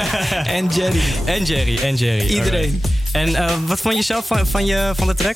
en Jerry. En Jerry, en Jerry. Iedereen. Alright. En eh, wat vond je zelf van, van, je, van de track?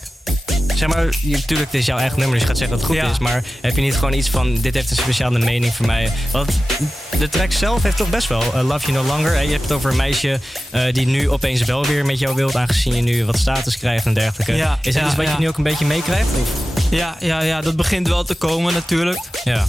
Zeg maar, je- natuurlijk, het is jouw eigen nummer, dus je gaat zeggen dat het goed Ja. is. Maar heb je niet gewoon iets van, dit heeft een speciale mening voor mij? Want de track zelf heeft toch best wel eh, Love You No Longer. Je hebt het over een meisje eh, die nu opeens wel weer met jou wilt, aangezien je nu wat status krijgt en dergelijke. Ja, is dat ja, iets wat je nu ook een beetje meekrijgt? Ja, ja, ja, dat begint wel te komen natuurlijk. Ja.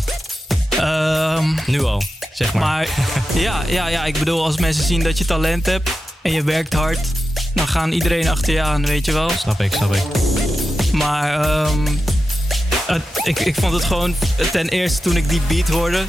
Ehm, nu al, zeg maar. Maar ja, ja, ja, ik bedoel, als mensen zien dat je talent hebt en je werkt hard, dan gaan iedereen achter je aan, weet je wel. Snap ik, snap ik. Maar ehm, het- ik, ik vond het gewoon, ten eerste toen ik die beat hoorde,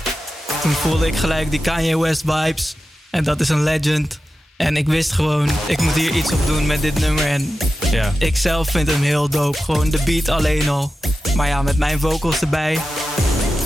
toen voelde ik gelijk die Kanye West vibes. En dat is een legend. En ik wist gewoon, ik moet hier iets op doen met dit nummer. En Ja. ik zelf vind hem heel dope. Gewoon de beat alleen al. Maar ja, met mijn vocals erbij.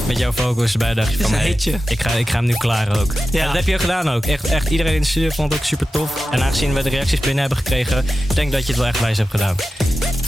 Met jouw focus erbij dacht je van, hey, hitje. ik, ga, ik ga hem nu klaren ook. En dat heb je ook gedaan ook. Echt, echt iedereen in de studio vond het ook super tof. En aangezien we de reacties binnen hebben gekregen, denk dat je het wel echt wijs hebt gedaan.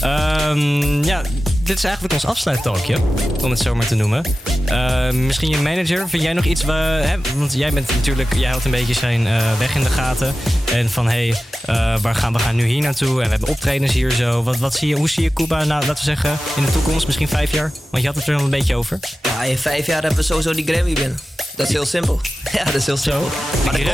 Ehm, ja, dit is eigenlijk ons afsluittalkje, om het zo maar te noemen. Ehm, misschien je manager, vind jij nog iets, hè, want jij bent natuurlijk, jij houdt een beetje zijn eh, weg in de gaten. En van, hé, hey, eh, waar gaan we gaan nu hier naartoe? En we hebben optredens hier zo. Wat, wat zie je, hoe zie je Cuba, nou, laten we zeggen, in de toekomst, misschien vijf jaar? Want je had het er al een beetje over. Ja, in vijf jaar hebben we sowieso die Grammy binnen. Dat is heel simpel. Ja, dat is heel simpel. Maar de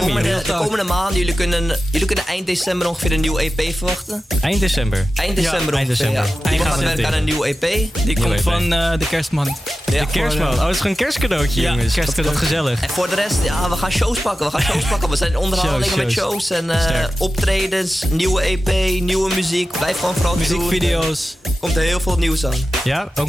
komende, de komende maanden, jullie kunnen, jullie kunnen eind december ongeveer een nieuwe EP verwachten. Eind december. Eind december eind ongeveer, december. ja. Die gaat werken aan een nieuwe EP. Die komt EP. van eh, de kerstman. Ja, de kerstman. Oh, het is gewoon een kerstcadeautje, Ja, jongens. Wat- kerstcadeau. Wat gezellig. En voor de rest, ja, we gaan shows pakken. We gaan shows pakken. We zijn in onderhandelingen Shows, met shows. en eh, optredens, nieuwe EP, nieuwe muziek. Blijf gewoon vooral Muziekvideo's. Komt er heel veel nieuws aan. Ja, ook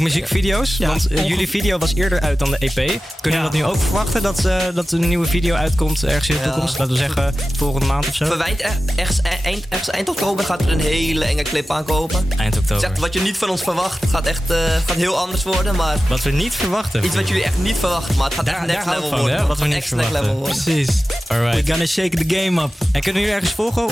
muziekvideo's. Ja, Want eh, jullie video was eerder uit dan de EP. Kunnen Ja. we dat nu ook verwachten? Dat, eh, dat een nieuwe video uitkomt ergens in de Ja. toekomst? Laten we zeggen volgende maand of zo? Verwijnd er- ergens eind, ergens eind oktober gaat er een hele enge clip aankomen. Eind oktober. Zegt wat je niet van ons verwacht. gaat echt eh, gaat heel anders worden. Maar Wat we niet verwachten. iets wat jullie echt niet verwachten. Maar het gaat Daar- echt next level van, worden. hè, wat we niet verwachten. level worden. Precies. Alright. We're gonna shake the game up. En kunnen jullie ergens volgen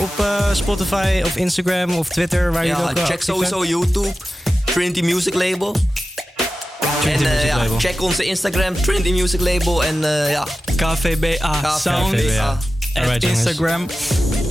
op eh, Spotify of Instagram of Twitter? Waar jullie Ja, ook, eh, check sowieso YouTube. Trinity Music Label. En eh, ja, check onze Instagram, Trinity Music Label. En eh, ja, KVBA Sound. KVBA. En. Instagram.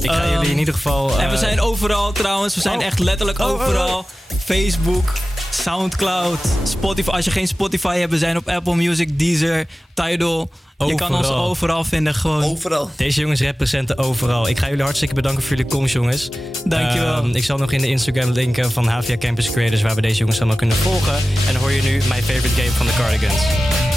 Ik ga jullie in ieder geval... En we eh, zijn overal trouwens. We zijn Oh. echt letterlijk Oh, oh, oh. overal. Facebook, Soundcloud, Spotify. Als je geen Spotify hebt, we zijn op Apple Music, Deezer, Tidal. Je kan ons Overal. vinden gewoon. overal. Deze jongens representen overal. Ik ga jullie hartstikke bedanken voor jullie komst, jongens. Dankjewel. Ehm, ik zal nog in de Instagram linken van HVA Campus Creators... waar we deze jongens allemaal kunnen volgen. En dan hoor je nu mijn favorite game van de Cardigans.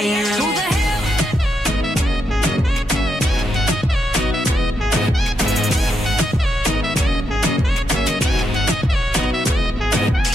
I am. Who the hell?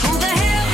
Who the hell?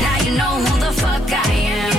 Now you know who the fuck I am.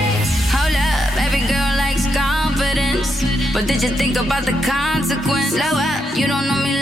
Hold up, every girl likes confidence. But did you think about the consequence? Slow up, you don't know me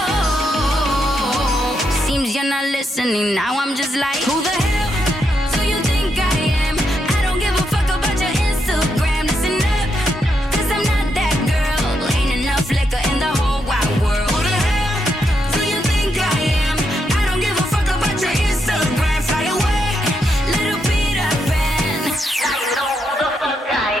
the fuck I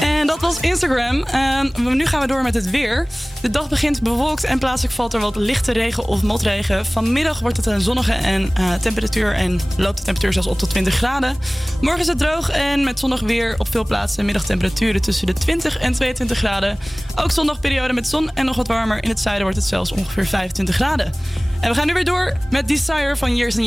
am. En dat was Instagram. Ehm, nu gaan we door met het weer. De dag begint bewolkt en plaatselijk valt er wat lichte regen of motregen. Vanmiddag wordt het een zonnige en, eh, temperatuur en loopt de temperatuur zelfs op tot 20 graden. Morgen is het droog en met zonnig weer op veel plaatsen middagtemperaturen tussen de 20 en 22 graden. Ook zondag periode met zon en nog wat warmer. In het zuiden wordt het zelfs ongeveer 25 graden. En we gaan nu weer door met Desire van Years and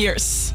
Years.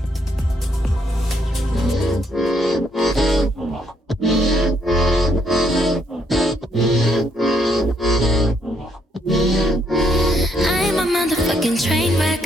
I'm a motherfucking train wreck.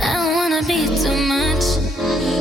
I don't wanna be too much,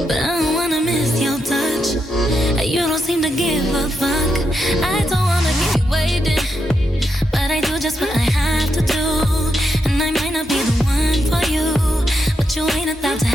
but I don't wanna miss your touch. You don't seem to give a fuck. I don't wanna keep you waiting, but I do just what I have to do. And I might not be the one for you, but you ain't about to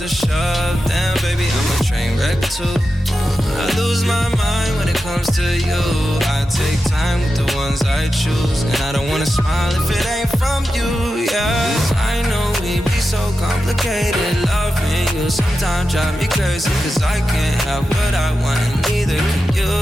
to shove, damn baby, I'm a train wreck too. I lose my mind when it comes to you. I take time with the ones I choose, and I don't wanna smile if it ain't from you. Yes, I know we be so complicated. Loving you sometimes drive me crazy, cause I can't have what I want, and neither can you.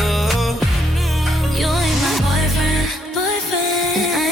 You ain't my boyfriend, boyfriend.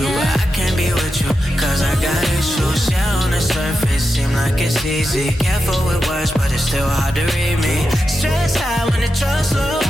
You, but I can't be with you, cause I got issues. Yeah, on the surface, seem like it's easy. Careful with words, but it's still hard to read me. Stress high when the trust low.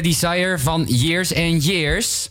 Desire van Years and Years.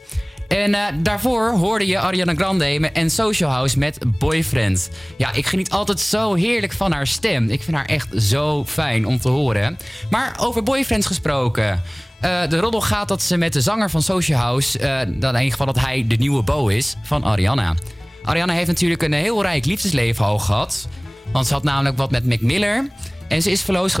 En eh, daarvoor hoorde je Ariana Grande en Social House met Boyfriend. Ja, ik geniet altijd zo heerlijk van haar stem. Ik vind haar echt zo fijn om te horen. Maar over Boyfriends gesproken. Eh, de roddel gaat dat ze met de zanger van Social House... eh, dan in ieder geval dat hij de nieuwe Bo is van Ariana. Ariana heeft natuurlijk een heel rijk liefdesleven al gehad. Want ze had namelijk wat met Mac Miller. En ze is verloofd,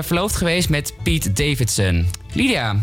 verloofd geweest met Pete Davidson. Lydia,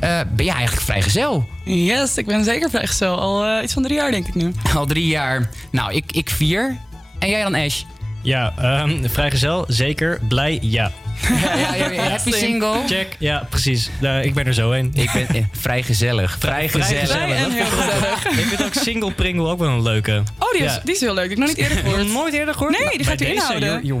ben jij eigenlijk vrijgezel? Yes, ik ben zeker vrijgezel. Al eh, iets van drie jaar denk ik nu. Al drie jaar. Nou, ik, ik vier. En jij dan, Ash? Ja, ehm, vrijgezel, zeker. Blij, ja. Ja, ja, ja, happy single? Check, ja, precies. Nou, ik ben er zo een. Ik ben eh, vrij gezellig. Vrij gezellig. Vrij en heel gezellig. Ik vind ook single Pringle ook wel een leuke. Oh, die is, Ja. die is heel leuk. Die heb ik nog niet eerder gehoord. Nooit eerder gehoord? Nee, die gaat bij erin deze, houden. You're, you're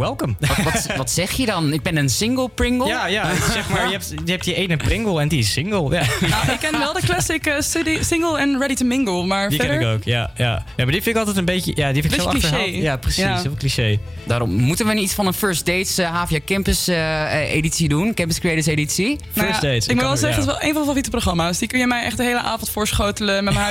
welcome. Wat, wat, wat zeg je dan? Ik ben een single Pringle? Ja, ja, zeg maar, je hebt, je hebt die ene Pringle en die is single. Ja. Nou, ik ken wel de classic eh, city- single en ready to mingle. Maar Die verder... ken ik ook, ja, ja. Ja, maar die vind ik altijd een beetje... Ja, die vind ik zo achterhaald. cliché. Ja, precies. Ja. Heel cliché. Daarom moeten we iets van een First Dates eh, Havia Campus eh, editie doen. Campus Creators editie. Nou ja, Ik moet wel zeggen, het is wel een van mijn favoriete programma's. Die kun je mij echt de hele avond voorschotelen met mijn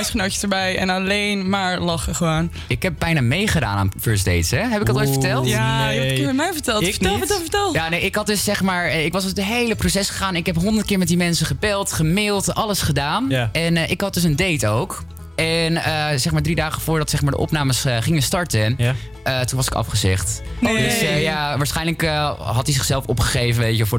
huisgenootjes erbij. En alleen maar lachen gewoon. Ik heb bijna meegedaan aan First Dates, hè? Heb ik dat ooit verteld? Ja, je hebt het een keer met mij verteld. Ik vertel, niet. vertel, vertel. Ja, nee, ik had dus zeg maar, eh, ik was het hele proces gegaan. Ik heb honderd keer met die mensen gebeld, gemaild, alles gedaan. Ja. En eh, ik had dus een date ook. En eh, zeg maar drie dagen voordat zeg maar, de opnames eh, gingen starten, eh, toen was ik afgezegd. Nee. Dus eh, ja, waarschijnlijk eh, had hij zichzelf opgegeven, weet je, voor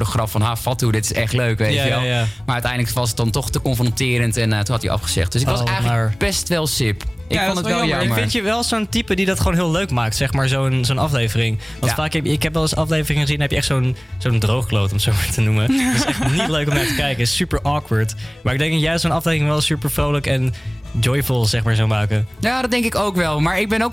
de grap van, ha, Fatou, dit is echt leuk, weet Ja, je wel. ja, ja. Maar uiteindelijk was het dan toch te confronterend en eh, toen had hij afgezegd. Dus ik was Oh, eigenlijk maar- best wel sip. Ik vond het wel jammer. Ik vind je wel zo'n type die dat gewoon heel leuk maakt, zeg maar, zo'n zo'n aflevering. Want Ja. vaak heb ik heb wel eens afleveringen gezien, dan heb je echt zo'n zo'n droogkloot, om het zo maar te noemen. Dat is echt niet leuk om naar te kijken, is super awkward. Maar ik denk dat jij zo'n aflevering wel super vrolijk en joyful, zeg maar, zou maken. Ja, dat denk ik ook wel. Maar ik ben ook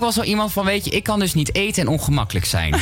wel zo iemand van, weet je, ik kan dus niet eten en ongemakkelijk zijn.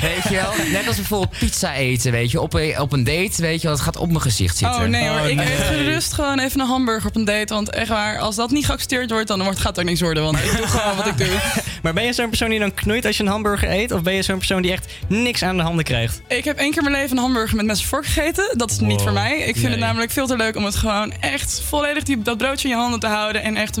Weet je wel? Net als bijvoorbeeld pizza eten, weet je. Op een, op een date, weet je wel, dat gaat op mijn gezicht zitten. Oh nee hoor, ik eet gerust gewoon even een hamburger op een date. Want echt waar, als dat niet geaccepteerd wordt, dan wordt, gaat het ook niks worden. Want ik doe gewoon wat ik doe. Maar ben je zo'n persoon die dan knoeit als je een hamburger eet? Of ben je zo'n persoon die echt niks aan de handen krijgt? Ik heb één keer mijn leven een hamburger met mes en vork gegeten. Dat is niet voor mij. Ik vind nee. het namelijk veel te leuk om het gewoon echt volledig die, dat broodje in je handen te houden. En echt de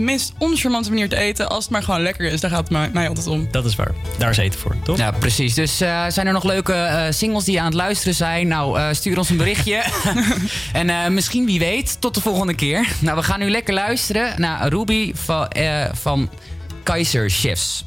minst oncharmante manier te eten. Als het maar gewoon lekker is, daar gaat het mij, mij altijd om. Dat is waar. Daar is eten voor, toch? Ja, precies. Dus eh, zijn er nog leuke eh, singles die aan het luisteren zijn? Nou, eh, stuur ons een berichtje. en eh, misschien, wie weet, tot de volgende keer. Nou, we gaan nu lekker luisteren naar Ruby van, eh, van Kaiser Chefs.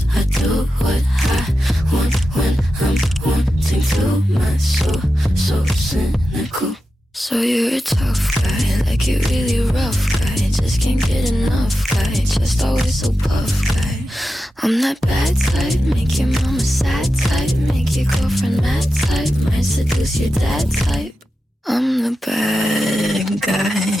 Seduce your dad type. I'm the bad guy.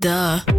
Duh.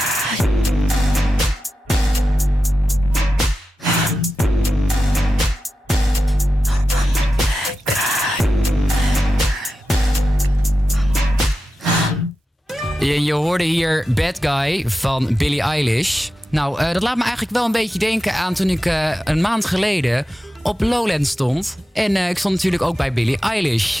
Bad Guy van Billie Eilish. Nou, eh, dat laat me eigenlijk wel een beetje denken aan toen ik eh, een maand geleden op Lowlands stond. En eh, ik stond natuurlijk ook bij Billie Eilish.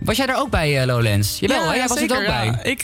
Was jij daar ook bij Lowlands? Jawel, hè? jij was er ook bij. ja. Ik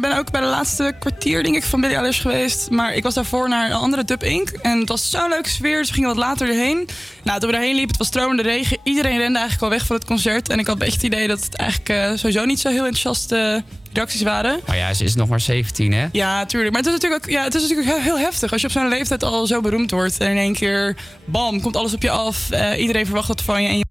ben ook bij de laatste kwartier, denk ik, van Billie Eilish geweest. Maar ik was daarvoor naar een andere Dub Inc. En het was zo'n leuke sfeer, dus we gingen wat later erheen. Nou, toen we daarheen liepen, het was stromende regen. Iedereen rende eigenlijk al weg van het concert. En ik had echt het idee dat het eigenlijk sowieso niet zo heel enthousiaste reacties waren. Maar ja, ze is nog maar 17, hè? Ja, tuurlijk. Maar het is natuurlijk ook ja, het is natuurlijk heel, heel heftig. Als je op zo'n leeftijd al zo beroemd wordt en in één keer, bam, komt alles op je af. Eh, iedereen verwacht dat van je en je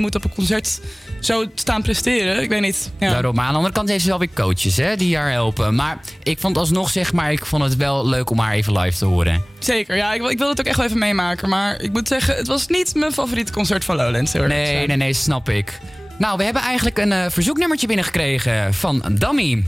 moet op een concert zo staan presteren. Ik weet niet. Ja. Daarom. Maar aan de andere kant heeft ze wel weer coaches hè, die haar helpen. Maar ik vond alsnog, zeg maar, ik vond het wel leuk om haar even live te horen. Zeker, ja, ik, wil- ik wil het ook echt wel even meemaken. Maar ik moet zeggen, het was niet mijn favoriete concert van Lowlands. Nee, nee, nee, snap ik. Nou, we hebben eigenlijk een eh, verzoeknummertje binnengekregen van Dammy.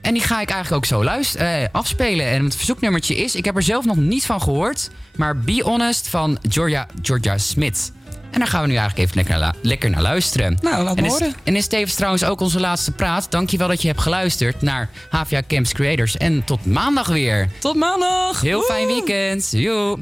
En die ga ik eigenlijk ook zo luisteren, eh, afspelen. En het verzoeknummertje is, ik heb er zelf nog niet van gehoord... maar Be Honest van Georgia, Georgia Smith. En daar gaan we nu eigenlijk even lekker naar, lekker naar luisteren. Nou, laat en is, horen. En is tevens trouwens ook onze laatste praat. Dankjewel dat je hebt geluisterd naar HVA Camps Creators. En tot maandag weer. Tot maandag! Heel fijn weekend. Joe.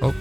Oh.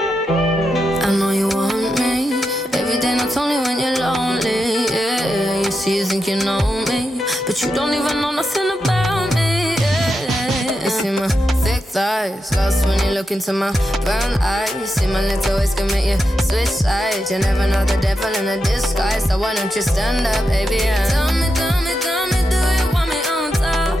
Look into my brown eyes. See my little ways can make you switch sides. You never know the devil in a disguise, so why don't you stand up, baby? And tell me, tell me, tell me, do you want me on top?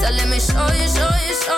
So let me show you, show you, show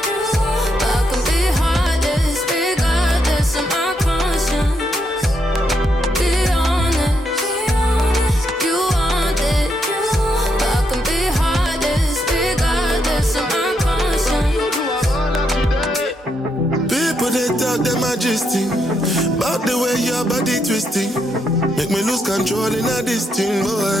all in this thing, boy.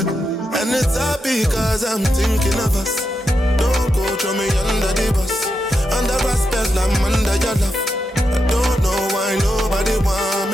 And it's happy cause I'm thinking of us. Don't go throw me under the bus. Under respect, I'm under your love. I don't know why nobody wants.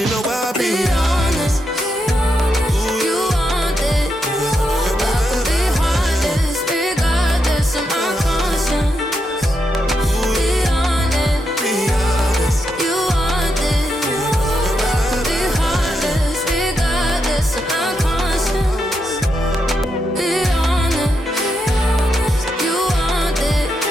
you know why?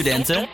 studenten.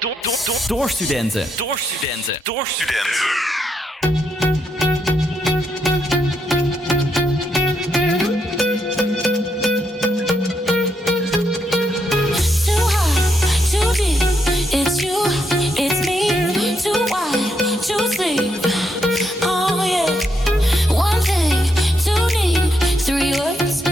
Door studenten. Door studenten. Door studenten.